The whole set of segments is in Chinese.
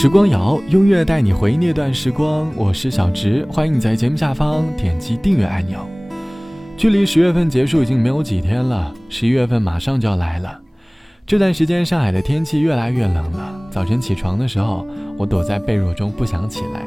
时光谣，音乐带你回忆那段时光。我是小植，欢迎你在节目下方点击订阅按钮。距离十月份结束已经没有几天了，十一月份马上就要来了。这段时间上海的天气越来越冷了，早晨起床的时候，我躲在被褥中不想起来，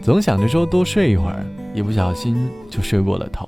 总想着说多睡一会儿，一不小心就睡过了头。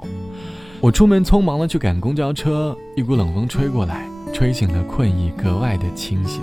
我出门匆忙的去赶公交车，一股冷风吹过来，吹醒了困意，格外的清醒。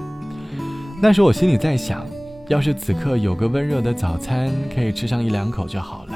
那时我心里在想。要是此刻有个温热的早餐，可以吃上一两口就好了。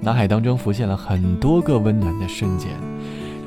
脑海当中浮现了很多个温暖的瞬间，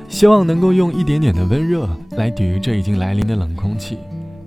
希望能够用一点点的温热来抵御这已经来临的冷空气。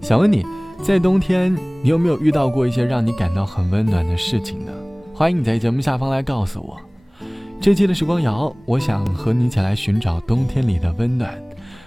想问你，在冬天你有没有遇到过一些让你感到很温暖的事情呢？欢迎你在节目下方来告诉我。这期的时光谣，我想和你一起来寻找冬天里的温暖，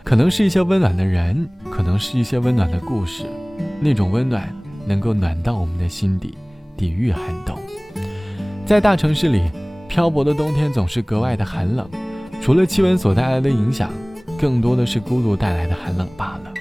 可能是一些温暖的人，可能是一些温暖的故事，那种温暖。能够暖到我们的心底，抵御寒冬。在大城市里，漂泊的冬天总是格外的寒冷，除了气温所带来的影响，更多的是孤独带来的寒冷罢了。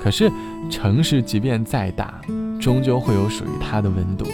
可是，城市即便再大，终究会有属于它的温度。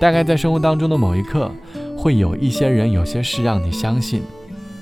大概在生活当中的某一刻，会有一些人、有些事让你相信，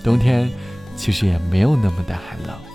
冬天其实也没有那么的寒冷。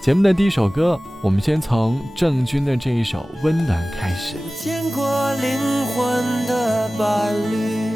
节目的第一首歌，我们先从郑钧的这一首《温暖》开始。见过灵魂的伴侣，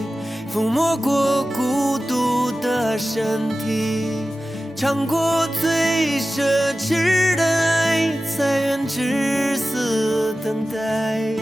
抚摸过孤独的身体，尝过最奢侈的爱，才愿至死等待。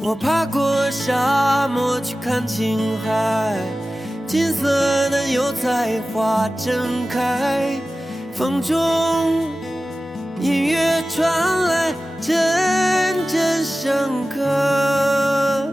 我爬过沙漠去看青海，金色的油菜花正开。风中，音乐传来，阵阵深刻，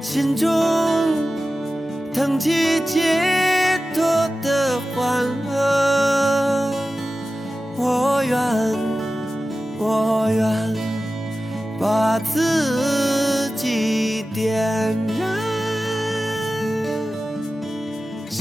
心中腾起解脱的欢乐。我愿，我愿把自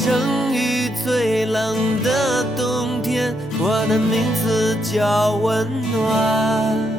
生于最冷的冬天，我的名字叫温暖。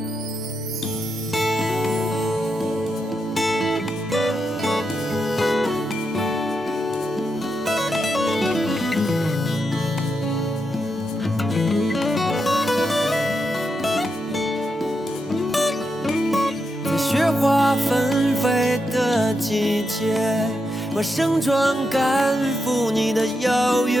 在雪花纷飞的季节。我盛装赶赴你的邀约，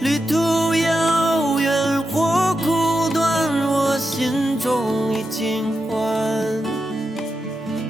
旅途遥远或苦短，我心中已尽欢。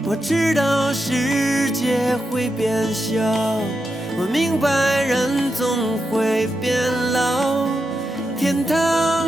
我知道世界会变小，我明白人总会变老，天堂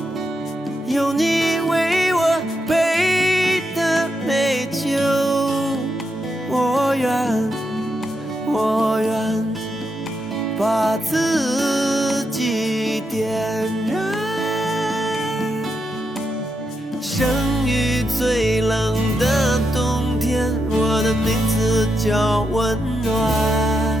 叫温暖，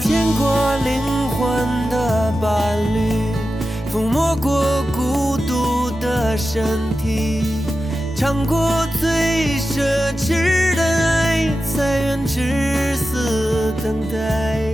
见过灵魂的伴侣，抚摸过孤独的身体。尝过最奢侈的爱，才愿至死等待。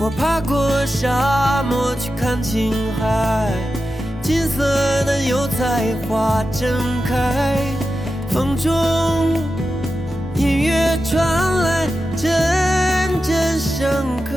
我爬过沙漠去看青海，金色的油菜花正开。风中音乐传来，阵阵深刻，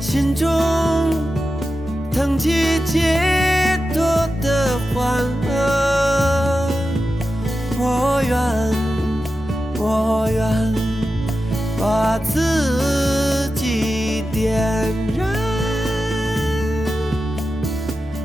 心中。腾起解脱的欢乐，我愿，我愿把自己点燃，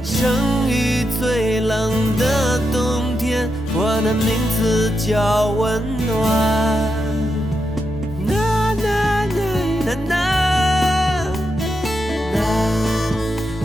生于最冷的冬天，我的名字叫温暖。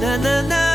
呐呐呐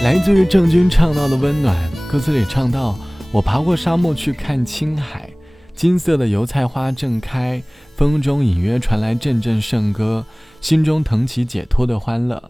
来自于郑钧唱到的温暖，歌词里唱到：“我爬过沙漠去看青海，金色的油菜花正开，风中隐约传来阵阵圣歌，心中腾起解脱的欢乐。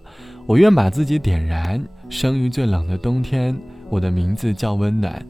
我愿把自己点燃，生于最冷的冬天。我的名字叫温暖。”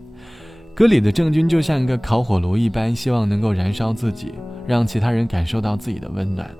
歌里的郑钧就像一个烤火炉一般，希望能够燃烧自己，让其他人感受到自己的温暖。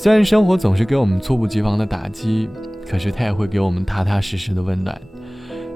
虽然生活总是给我们猝不及防的打击，可是它也会给我们踏踏实实的温暖。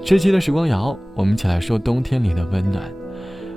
这期的时光谣，我们一起来说冬天里的温暖。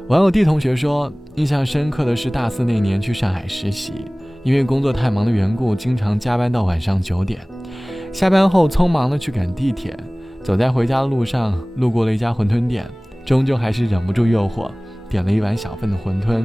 网友 D 同学说，印象深刻的是大四那年去上海实习，因为工作太忙的缘故，经常加班到晚上九点。下班后匆忙的去赶地铁，走在回家的路上，路过了一家馄饨店，终究还是忍不住诱惑，点了一碗小份的馄饨。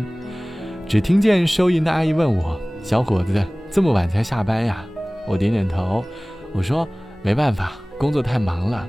只听见收银的阿姨问我：“小伙子，这么晚才下班呀？”我点点头，我说：“没办法，工作太忙了。”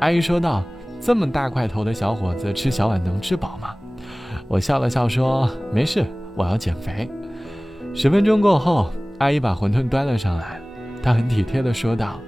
阿姨说道：“这么大块头的小伙子吃小碗能吃饱吗？”我笑了笑说：“没事，我要减肥。”十分钟过后，阿姨把馄饨端了上来，她很体贴地说道：“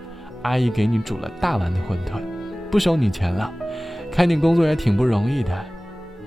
阿姨给你煮了大碗的馄饨，不收你钱了。看你工作也挺不容易的。”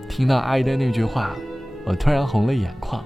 听到阿姨的那句话，我突然红了眼眶。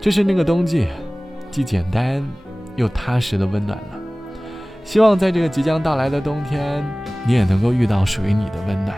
这是那个冬季，既简单又踏实的温暖了。希望在这个即将到来的冬天，你也能够遇到属于你的温暖。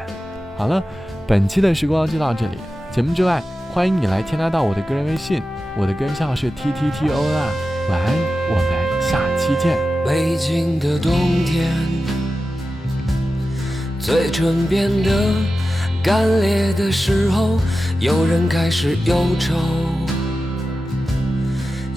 好了，本期的时光就到这里。节目之外，欢迎你来添加到我的个人微信，我的根号是 T T T O N 啊。晚安，我们下期见。北京的冬天，嘴唇变得干裂的时候，有人开始忧愁，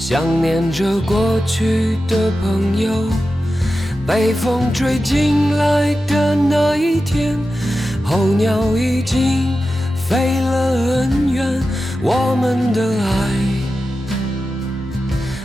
想念着过去的朋友。被风吹进来的那一天，候鸟已经飞了很远，我们的爱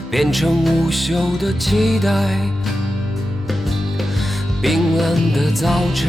变成无休的期待。冰冷的早晨，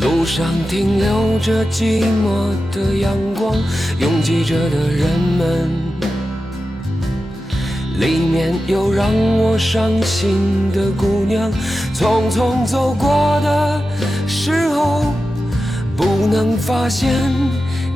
路上停留着寂寞的阳光，拥挤着的人们。里面有让我伤心的姑娘，匆匆走过的时候，不能发现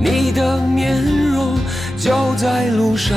你的面容，就在路上，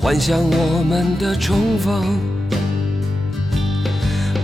幻想我们的重逢。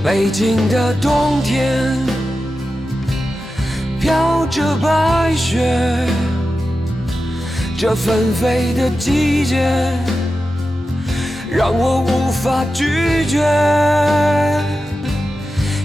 北京的冬天，飘着白雪。这纷飞的季节，让我无法拒绝。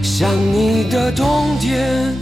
想你的冬天，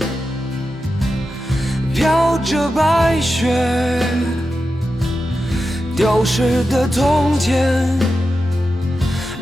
飘着白雪，丢失的从前，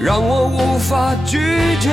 让我无法拒绝。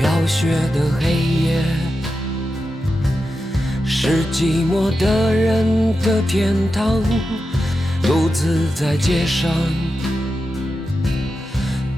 飘雪的黑夜，是寂寞的人的天堂。独自在街上，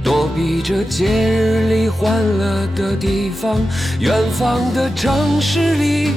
躲避着节日里欢乐的地方。远方的城市里，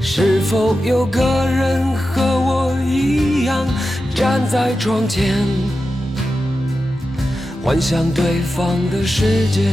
是否有个人和我一样站在窗前，幻想对方的世界？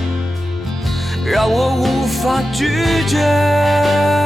无法拒绝。